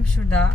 annem şurada.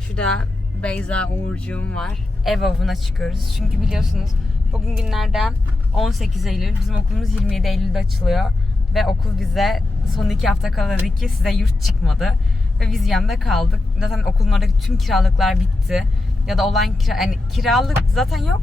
Şurada Beyza Uğurcuğum var. Ev avına çıkıyoruz. Çünkü biliyorsunuz bugün günlerden 18 Eylül. Bizim okulumuz 27 Eylül'de açılıyor. Ve okul bize son iki hafta kala ki size yurt çıkmadı. Ve biz yanında kaldık. Zaten okulun oradaki tüm kiralıklar bitti. Ya da olan kira, yani kiralık zaten yok.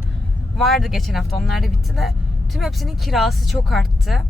Vardı geçen hafta onlar da bitti de tüm hepsinin kirası çok arttı.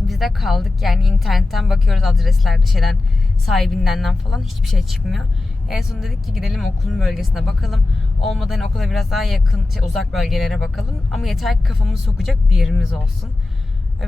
Biz de kaldık yani internetten bakıyoruz adreslerde şeyden sahibinden falan hiçbir şey çıkmıyor. En son dedik ki gidelim okulun bölgesine bakalım. Olmadan okula biraz daha yakın şey, uzak bölgelere bakalım. Ama yeter ki kafamızı sokacak bir yerimiz olsun.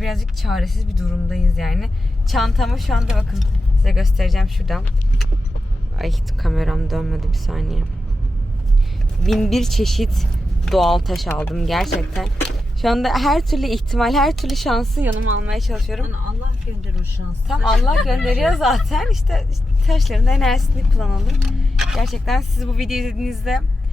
Birazcık çaresiz bir durumdayız yani. Çantamı şu anda bakın size göstereceğim şuradan. Ay kameram dönmedi bir saniye. Bin bir çeşit doğal taş aldım gerçekten. Şu anda her türlü ihtimal, her türlü şansı yanıma almaya çalışıyorum. Yani Allah gönderir o şansı. Tam Allah gönderiyor zaten. İşte, işte taşların da enerjisini kullanalım. Gerçekten siz bu videoyu izlediğinizde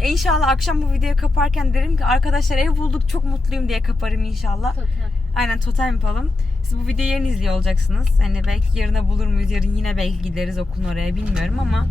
e, inşallah akşam bu videoyu kaparken derim ki arkadaşlar ev bulduk çok mutluyum diye kaparım inşallah. Aynen totem yapalım. Siz bu videoyu yarın izliyor olacaksınız. Hani belki yarına bulur muyuz? Yarın yine belki gideriz okulun oraya bilmiyorum ama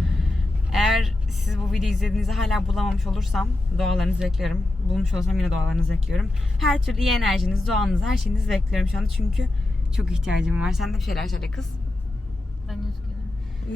eğer siz bu videoyu izlediğinizde hala bulamamış olursam dualarınızı bekliyorum. Bulmuş olsam yine dualarınızı bekliyorum. Her türlü iyi enerjiniz, duanızı, her şeyinizi bekliyorum şu anda çünkü çok ihtiyacım var. Sen de bir şeyler söyle kız. Ben üzgünüm.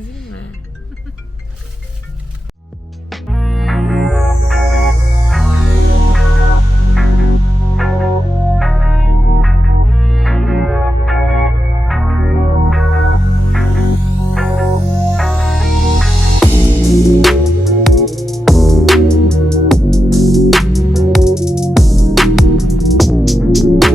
Üzülme. yok.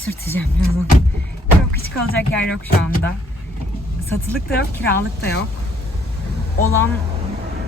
Sürteceğim birazdan. Yok hiç kalacak yer yok şu anda. Satılık da yok, kiralık da yok. Olan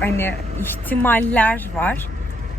hani ihtimaller var.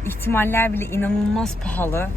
İhtimaller bile inanılmaz pahalı.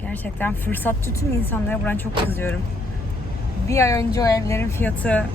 Gerçekten fırsatçı tüm insanlara buradan çok kızıyorum. Bir ay önce o evlerin fiyatı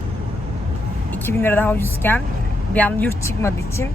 2000 lira daha ucuzken bir an yurt çıkmadığı için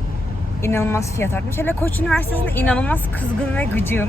inanılmaz fiyat artmış. Hele Koç Üniversitesi'nde inanılmaz kızgın ve gıcığım.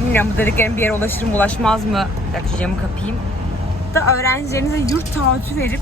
Bilmiyorum bu dediklerim bir yere ulaşır mı ulaşmaz mı? Bir camı kapayım. Da öğrencilerinize yurt taahhütü verip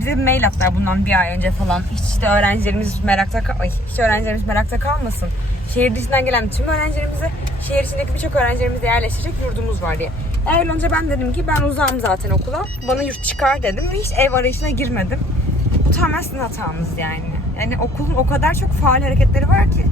bize bir mail attılar bundan bir ay önce falan. Hiç de öğrencilerimiz merakta Ay, hiç öğrencilerimiz merakta kalmasın. Şehir dışından gelen tüm öğrencilerimize şehir içindeki birçok öğrencilerimize yerleşecek yurdumuz var diye. Eğer önce ben dedim ki ben uzağım zaten okula. Bana yurt çıkar dedim ve hiç ev arayışına girmedim. Bu tamamen sizin hatanız yani. Yani okulun o kadar çok faal hareketleri var ki.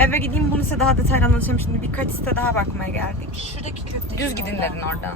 Eve gideyim bunu size daha detaylı anlatacağım. Şimdi birkaç site daha bakmaya geldik. Şuradaki köfte. Düz gidin dedin oradan.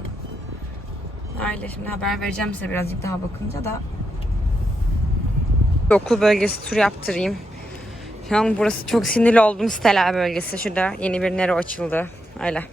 Öyle şimdi haber vereceğim size birazcık daha bakınca da. Okul bölgesi tur yaptırayım. An burası çok sinirli olduğum siteler bölgesi. Şurada yeni bir nero açıldı. Öyle.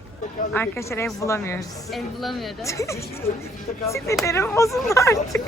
Arkadaşlar ev bulamıyoruz. Ev bulamıyoruz. Sinirlerim bozuldu artık.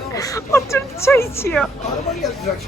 Oturup çay içiyor.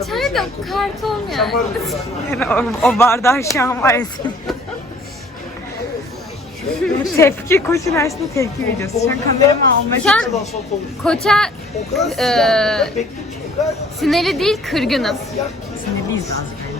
Çay da kart olmuyor. Yani o, o bardağı şu an var senin. tepki Koç Üniversitesi'nde tepki videosu. Şu an kameramı almaya an koça e, sinirli değil kırgınım. Sinirliyiz bence.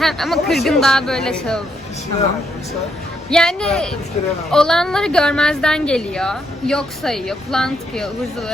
Hem, ama kırgın daha böyle şey oldu. Yani olanları görmezden geliyor. Yok sayıyor, kulağını tıkıyor, ıvır zıvır.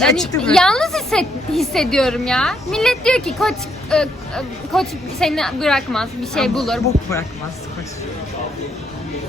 Yani Açıkta bırak. yalnız hisset, hissediyorum ya. Millet diyor ki koç e, koç seni bırakmaz, bir şey bulur. Bok bırakmaz Koç.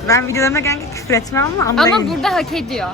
Ben videolarıma genellikle küfür etmem ama Ama anlayın. burada hak ediyor.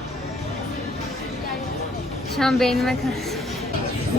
Şu an beynime karşı.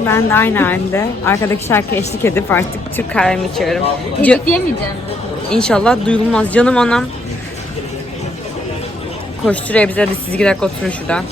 Ben de aynı halde arkadaki şarkı eşlik edip artık Türk kahvemi içiyorum. Ca- Telif yemeyeceğim. İnşallah duyulmaz. Canım anam koşturuyor bize de siz iki dakika oturun şurada.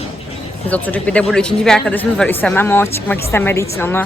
Biz oturduk. Bir de burada üçüncü bir arkadaşımız var İstemem. O çıkmak istemediği için onu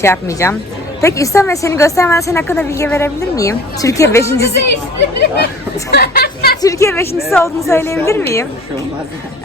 şey yapmayacağım. Peki İstem ve seni göstermeden senin hakkında bilgi verebilir miyim? Türkiye beşincisi. Türkiye beşincisi olduğunu söyleyebilir miyim?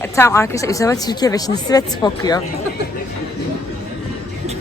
E, tamam arkadaşlar Üsame Türkiye beşincisi ve tıp okuyor.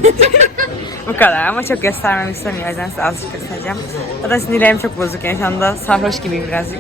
Bu kadar ama çok göstermemi istemiyor. O yüzden size azıcık göstereceğim. Zaten sinirlerim çok bozuk yani şu anda sarhoş gibiyim birazcık.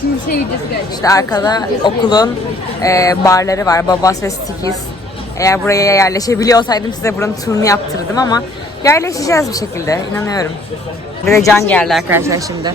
Şimdi şey gelecek. İşte arkada okulun e, barları var. Babas ve Stikis. Eğer buraya yerleşebiliyor olsaydım size buranın turunu yaptırdım ama yerleşeceğiz bir şekilde. inanıyorum. Bir de Can geldi arkadaşlar şimdi.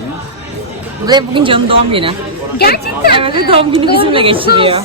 Bu da bugün Can'ın doğum günü. Gerçekten Evet ve doğum günü bizimle geçiriyor.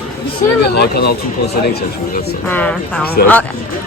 Bir şey alalım. Hakan Altun konserine gideceğim şimdi biraz sonra. Ha, tamam. İşte.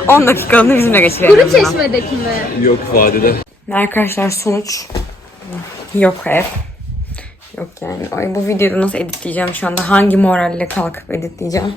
Al- 10 dakikalığını bizimle geçirelim. Kuru çeşmedeki mi? Yok vadide. Arkadaşlar sonuç yok ev. Yok yani. Ay, bu videoda nasıl editleyeceğim şu anda? Hangi moralle kalkıp editleyeceğim?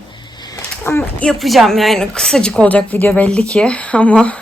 Ama yapacağım yani. Kısacık olacak video belli ki. Ama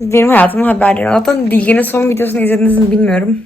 benim hayatımın haberleri. Zaten Dilge'nin son videosunu izlediniz mi bilmiyorum.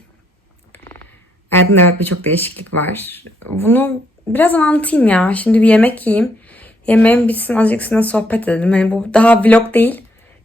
Hayatımda evet birçok değişiklik var. Bunu biraz anlatayım ya. Şimdi bir yemek yiyeyim. Yemeğim bitsin azıcık sizinle sohbet edelim. Hani bu daha vlog değil.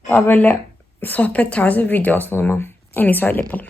Daha böyle sohbet tarzı bir video olsun o zaman. En iyisi öyle yapalım.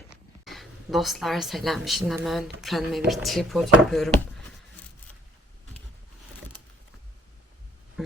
Dostlar selam. Şimdi hemen kendime bir tripod yapıyorum.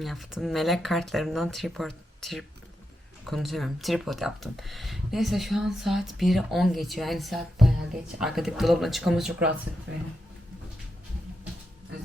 Yaptım. Melek kartlarımdan tripod, trip, konuşamıyorum. Tripod yaptım. Neyse şu an saat 1'e 10 geçiyor. Yani saat bayağı geç. Arkadaki dolabına çıkmamız çok rahatsız etti beni.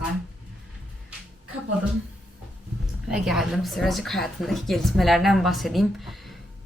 Yüzden kapadım. Ve geldim. Size birazcık hayatımdaki gelişmelerden bahsedeyim.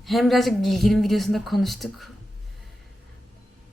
Hem birazcık Bilgi'nin videosunda konuştuk.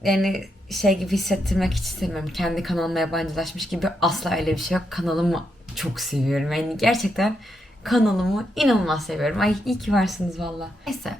Yani şey gibi hissettirmek hiç istemiyorum. Kendi kanalıma yabancılaşmış gibi asla öyle bir şey yok. Kanalımı çok seviyorum. Yani gerçekten kanalımı inanılmaz seviyorum. Ay iyi ki varsınız valla. Neyse.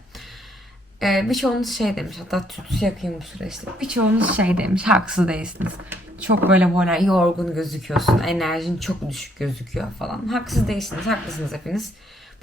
Ee, birçoğunuz şey demiş hatta tütsü yakayım bu süreçte. Birçoğunuz şey demiş haksız değilsiniz. Çok böyle böyle yorgun gözüküyorsun. Enerjin çok düşük gözüküyor falan. Haksız değilsiniz. Haklısınız hepiniz.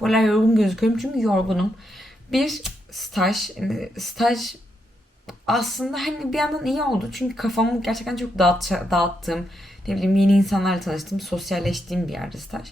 Böyle yorgun gözüküyorum çünkü yorgunum. Bir staj, staj aslında hani bir yandan iyi oldu. Çünkü kafamı gerçekten çok dağıt, dağıttım. Ne bileyim yeni insanlarla tanıştım. Sosyalleştiğim bir yerde staj.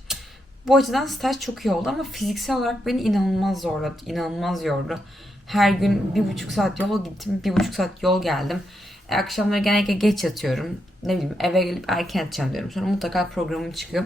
Bu açıdan staj çok iyi oldu ama fiziksel olarak beni inanılmaz zorladı. inanılmaz yordu. Her gün bir buçuk saat yol gittim. Bir buçuk saat yol geldim. Akşamları genellikle geç yatıyorum. Ne bileyim eve gelip erken yatacağım diyorum. Sonra mutlaka programım çıkıyor.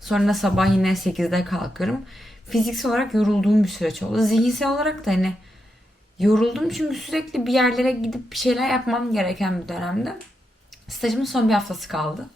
Sonra sabah yine 8'de kalkıyorum. Fiziksel olarak yorulduğum bir süreç oldu. Zihinsel olarak da hani yoruldum çünkü sürekli bir yerlere gidip bir şeyler yapmam gereken bir dönemde. Stajımın son bir haftası kaldı.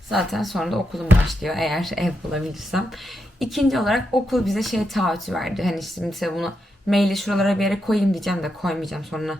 Zaten sonra da okulum başlıyor eğer ev bulabilirsem. İkinci olarak okul bize şey taahhütü verdi. Hani şimdi size bunu maili şuralara bir yere koyayım diyeceğim de koymayacağım. Sonra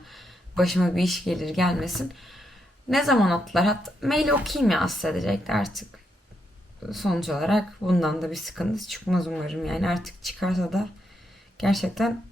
başıma bir iş gelir gelmesin. Ne zaman attılar? Hatta maili okuyayım ya size diyecekti artık. Sonuç olarak bundan da bir sıkıntı çıkmaz umarım. Yani artık çıkarsa da gerçekten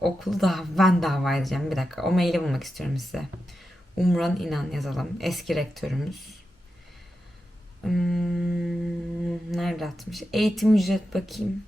okulu da ben dava edeceğim. Bir dakika o maili bulmak istiyorum size. Umran İnan yazalım. Eski rektörümüz. Hmm, nerede atmış? Eğitim ücret bakayım.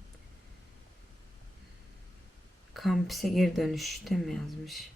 Kampüse geri dönüşte mi yazmış?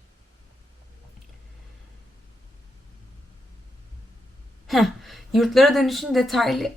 Heh, yurtlara dönüşün detaylı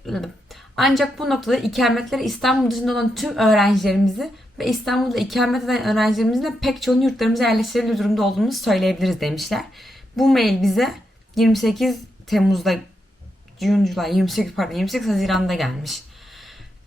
ancak bu noktada ikametleri İstanbul dışında olan tüm öğrencilerimizi ve İstanbul'da ikamet eden öğrencilerimizin de pek çoğunu yurtlarımıza yerleştirebilir durumda olduğumuzu söyleyebiliriz demişler. Bu mail bize 28 Temmuz'da June, July, 28 pardon 28 Haziran'da gelmiş.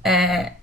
Ee,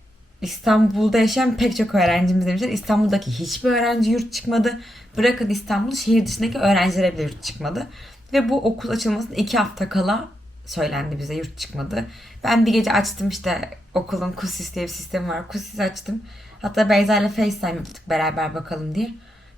İstanbul'da yaşayan pek çok öğrencimiz demişler. İstanbul'daki hiçbir öğrenci yurt çıkmadı. Bırakın İstanbul'u şehir dışındaki öğrencilere bile yurt çıkmadı. Ve bu okul açılmasına iki hafta kala söylendi bize yurt çıkmadı. Ben bir gece açtım işte okulun KUSIS diye bir sistemi var. KUSIS açtım. Hatta Beyza ile FaceTime yaptık beraber bakalım diye.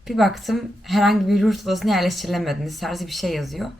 Bir baktım herhangi bir yurt odasına yerleştirilemediniz tarzı bir şey yazıyor.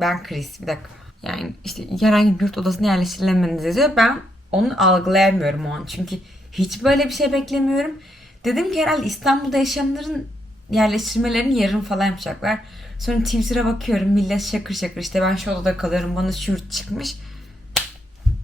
Ben Chris bir dakika. Yani işte herhangi bir yurt odasına yerleştirilemediniz yazıyor. Ben onu algılayamıyorum o an. Çünkü hiç böyle bir şey beklemiyorum. Dedim ki herhalde İstanbul'da yaşayanların yerleştirmelerini yarın falan yapacaklar. Sonra Twitter'a bakıyorum millet şakır şakır işte ben şu odada kalıyorum bana şu yurt çıkmış.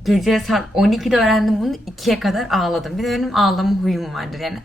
Gece saat 12'de öğrendim bunu 2'ye kadar ağladım. Bir de benim ağlama huyum vardır yani.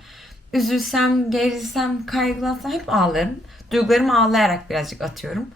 Üzülsem, gerilsem, kaygılansam hep ağlarım. Duygularımı ağlayarak birazcık atıyorum.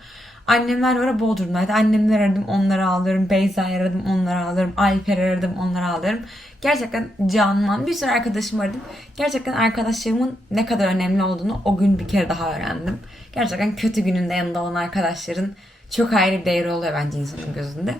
Annemler var Bodrum'daydı. Annemler aradım onları ağlarım. Beyza'yı aradım onları ağlarım. Alper aradım onları ağlarım. Gerçekten canman bir sürü arkadaşım aradım. Gerçekten arkadaşlarımın ne kadar önemli olduğunu o gün bir kere daha öğrendim. Gerçekten kötü gününde yanında olan arkadaşların çok ayrı bir değeri oluyor bence insanın gözünde.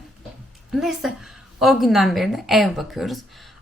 Neyse o günden beri de ev bakıyoruz.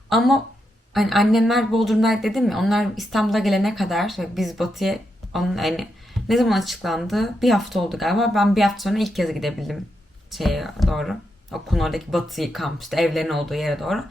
Ama hani annemler Bodrum'daydı dedim ya onlar İstanbul'a gelene kadar biz Batı'ya onun hani ne zaman açıklandı? Bir hafta oldu galiba. Ben bir hafta sonra ilk kez gidebildim şeye doğru. Okulun oradaki Batı kampüste evlerin olduğu yere doğru.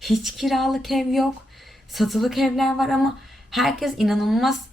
Hiç kiralık ev yok. Satılık evler var ama herkes inanılmaz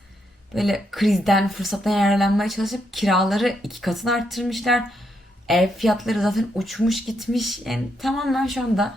böyle krizden, fırsattan yararlanmaya çalışıp kiraları iki katını arttırmışlar. Ev fiyatları zaten uçmuş gitmiş. Yani tamamen şu anda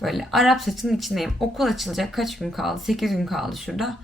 Böyle Arap saçının içindeyim. Okul açılacak kaç gün kaldı? 8 gün kaldı şurada.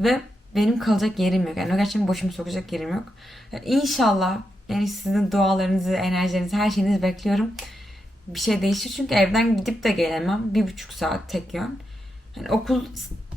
Ve benim kalacak yerim yok. Yani gerçekten boşumu sokacak yerim yok. Yani inşallah yani sizin dualarınızı, enerjinizi, her şeyinizi bekliyorum. Bir şey değişir çünkü evden gidip de gelemem. Bir buçuk saat tek yön. Yani okul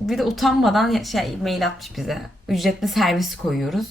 bir de utanmadan şey mail atmış bize. Ücretli servis koyuyoruz.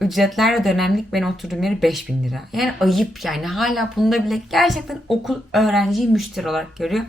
Ücretlerle dönemlik benim oturduğum yeri 5000 lira. Yani ayıp yani. Hala bunda bile gerçekten okul öğrenciyi müşteri olarak görüyor.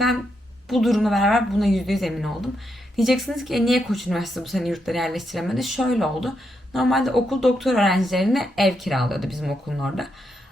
Ben bu durumla beraber buna %100 emin oldum. Diyeceksiniz ki "E, niye Koç Üniversitesi bu sene yurtlara yerleştiremedi? Şöyle oldu. Normalde okul doktor öğrencilerine ev kiralıyordu bizim okulun orada.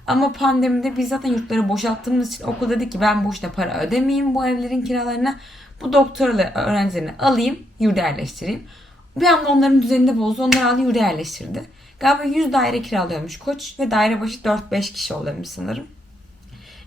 Ama pandemide biz zaten yurtları boşalttığımız için okul dedi ki ben boşuna para ödemeyeyim bu evlerin kiralarına. Bu doktorlu öğrencilerini alayım, yurda yerleştireyim. Bir anda onların düzeninde bozdu. Onları aldı yurda yerleştirdi. Galiba 100 daire kiralıyormuş koç ve daire başı 4-5 kişi oluyormuş sanırım.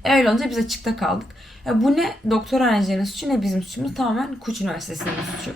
E, Öyle olunca biz açıkta kaldık. E, bu ne doktor öğrencilerinin suçu ne bizim suçumuz. Tamamen Koç Üniversitesi'nin suçu.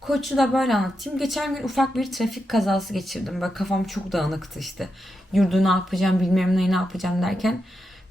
Koç'u da böyle anlatayım. Geçen gün ufak bir trafik kazası geçirdim. Böyle kafam çok dağınıktı işte. Yurdu ne yapacağım bilmem ne ne yapacağım derken.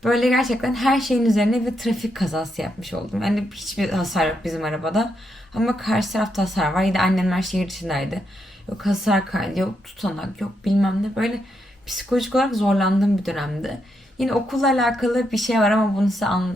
Böyle gerçekten her şeyin üzerine bir trafik kazası yapmış oldum. Yani hiçbir hasar yok bizim arabada. Ama karşı tarafta hasar var. Yine annemler şehir dışındaydı. Yok hasar kaydı, yok tutanak, yok bilmem ne. Böyle psikolojik olarak zorlandığım bir dönemdi. Yine okulla alakalı bir şey var ama bunu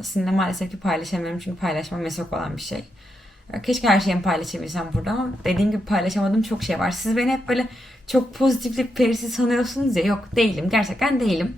sizinle maalesef ki paylaşamıyorum. Çünkü paylaşmam yasak olan bir şey. Keşke her şeyimi paylaşabilsem burada ama dediğim gibi paylaşamadığım çok şey var. Siz beni hep böyle çok pozitiflik perisi sanıyorsunuz ya. Yok değilim. Gerçekten değilim.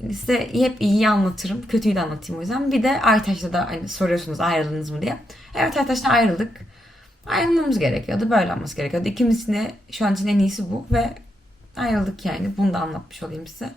Size hep iyi anlatırım. Kötüyü de anlatayım o yüzden. Bir de Aytaş'ta da hani soruyorsunuz ayrıldınız mı diye. Evet Aytaş'ta ayrıldık. Ayrılmamız gerekiyordu. Böyle olması gerekiyordu. İkimizin de şu an için en iyisi bu. Ve ayrıldık yani. Bunu da anlatmış olayım size.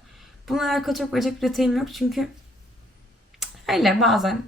Bununla alakalı çok bir detayım yok. Çünkü öyle bazen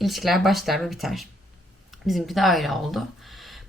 ilişkiler başlar ve biter. Bizimki de öyle oldu.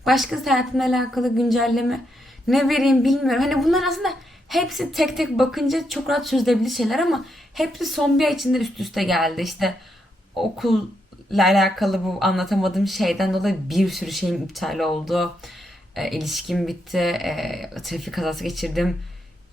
Başkası hayatımla alakalı güncelleme ne vereyim bilmiyorum. Hani bunlar aslında hepsi tek tek bakınca çok rahat çözülebilir şeyler ama hepsi son bir ay içinde üst üste geldi. İşte okulla alakalı bu anlatamadığım şeyden dolayı bir sürü şeyim iptal oldu. E, ilişkim bitti. E, trafik kazası geçirdim.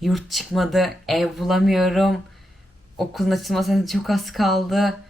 Yurt çıkmadı. Ev bulamıyorum. Okulun açılmasına çok az kaldı.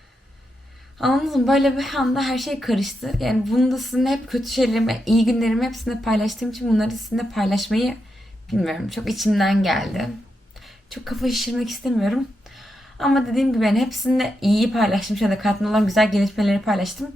Anladın mı? Böyle bir anda her şey karıştı. Yani bunu da sizinle hep kötü şeylerimi, iyi günlerimi hepsini paylaştığım için bunları sizinle paylaşmayı bilmiyorum. Çok içimden geldi. Çok kafa şişirmek istemiyorum. Ama dediğim gibi yani hepsini iyi paylaştım. Anda hayatımda olan güzel gelişmeleri paylaştım.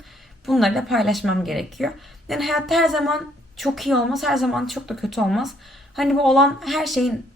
Bunları da paylaşmam gerekiyor. Yani hayatta her zaman çok iyi olmaz. Her zaman çok da kötü olmaz. Hani bu olan her şeyin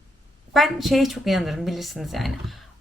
ben şeye çok inanırım bilirsiniz yani.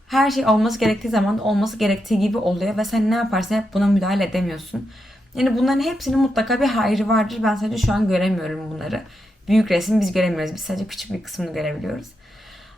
Her şey olması gerektiği zaman olması gerektiği gibi oluyor ve sen ne yaparsan hep buna müdahale edemiyorsun. Yani bunların hepsinin mutlaka bir hayrı vardır. Ben sadece şu an göremiyorum bunları. Büyük resmi biz göremiyoruz. Biz sadece küçük bir kısmını görebiliyoruz.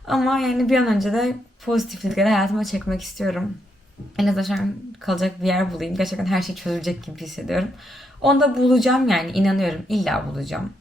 Ama yani bir an önce de pozitiflikleri hayatıma çekmek istiyorum. En azından kalacak bir yer bulayım. Gerçekten her şey çözülecek gibi hissediyorum. Onu da bulacağım yani inanıyorum. İlla bulacağım.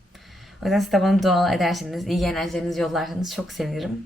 O yüzden siz de bana dua ederseniz, iyi enerjilerinizi yollarsanız çok sevinirim.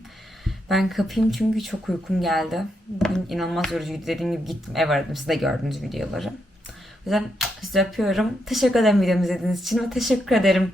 Ben kapayım çünkü çok uykum geldi. Bugün inanılmaz yorucuydu. Dediğim gibi gittim ev aradım. Siz de gördünüz videoları. O yüzden sizi öpüyorum. Teşekkür ederim videomu izlediğiniz için ve teşekkür ederim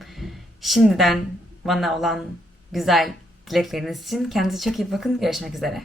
şimdiden bana olan güzel dilekleriniz için. Kendinize çok iyi bakın. Görüşmek üzere.